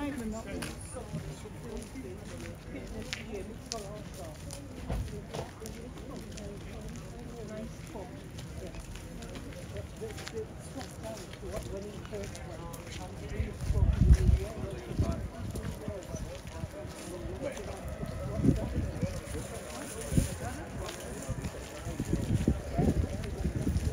Now,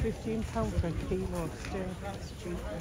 Fifteen pound for a kilo still. That's cheaper.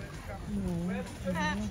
Mm.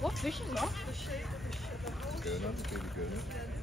What fish is that? Gurnard, baby Gurnard.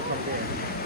都看过。